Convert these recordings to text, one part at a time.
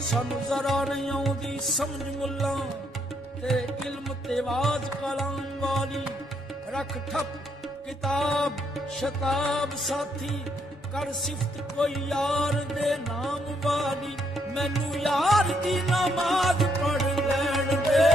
ਸਾਨੂੰ ਜ਼ਰਾ ਨਹੀਂ ਆਉਂਦੀ ਸਮਝ ਮੁੱਲਾ ਤੇ ਇਲਮ ਤੇ ਆਵਾਜ਼ ਕਲਾਮ ਵਾਲੀ। ਰੱਖ ਠੱਪ ਕਿਤਾਬ, ਸ਼ਤਾਬ ਸਾਥੀ, ਕਰ ਸਿਫਤ ਕੋਈ ਯਾਰ ਦੇ ਨਾਮ ਵਾਲੀ। ਮੈਨੂੰ ਯਾਰ ਦੀ ਨਮਾਜ਼ ਪੜ ਲੈਣ ਦੇ।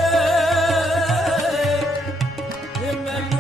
ਇਹ ਮੈਨੂੰ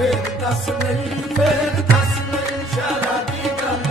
ਫੇਰ ਦੱਸ ਨਹੀਂ, ਫੇਰ ਦੱਸ ਨਹੀਂ ਸ਼ਰਾ ਦੀ ਗੱਲ।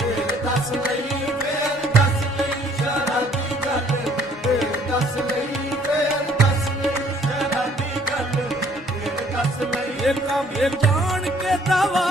ਫੇਰ ਦੱਸ ਨਹੀਂ, ਫੇਰ ਦੱਸ ਨਹੀਂ ਸ਼ਰਾ ਦੀ ਗੱਲ। ਫੇਰ ਦੱਸ ਨਹੀਂ, ਫੇਰ ਦੱਸ ਨਹੀਂ ਸ਼ਰਾ ਦੀ ਗੱਲ। ਫੇਰ ਦੱਸ ਨਹੀਂ। ਇਹ ਕੰਮ ਇਹ ਜਾਣ ਕੇ ਦਵਾਰੇ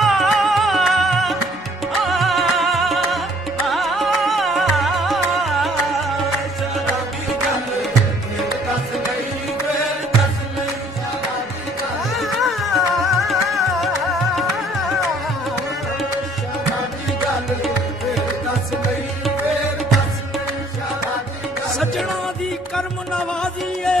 ਸਜਣਾ ਦੀ ਕਰਮ ਨਵਾਜ਼ੀ ਏ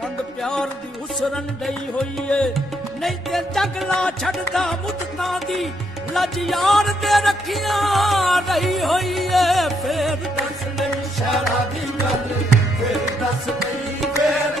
ਕੰਦ ਪਿਆਰ ਦੀ ਉਸਰਨ ਡਈ ਹੋਈ ਏ ਨਹੀਂ ਤੇ ਜਗਲਾ ਛੱਡਦਾ ਮੁੱਦਤਾਂ ਦੀ, ਲੱਜ ਯਾਰ ਤੇ ਰੱਖੀਆਂ ਰਹੀ ਹੋਈ ਏ ਫੇਰ ਦੱਸ ਨਹੀਂ ਸ਼ਾਰਾ ਦੀ ਗੱਲ, ਫੇਰ ਦੱਸ ਨਹੀਂ ਫੇਰ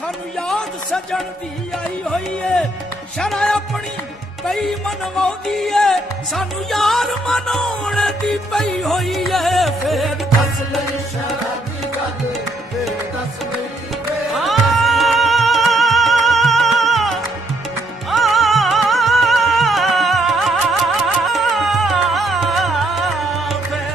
ਸਾਨੂੰ ਯਾਦ ਸਜਣ ਦੀ ਆਈ ਹੋਈ ਏ। ਸ਼ਰਾ ਆਪਣੀ ਪਈ ਮਨਵਾਉਂਦੀ ਏ। ਸਾਨੂੰ ਯਾਰ ਮਨਾਉਣ ਦੀ ਪਈ ਹੋਈ ਏ। ਫੇਰ ਫਸਲ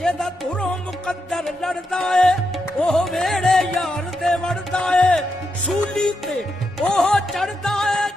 ਜਿਹਦਾ ਧੁਰੋਂ ਮੁਕੱਦਰ ਲੜਦਾ ਏ, ਉਹ ਵੇੜੇ ਯਾਰ ਤੇ ਵੜਦਾ ਏ। ਸੂਲੀ ਤੇ ਉਹ ਚੜਦਾ ਏ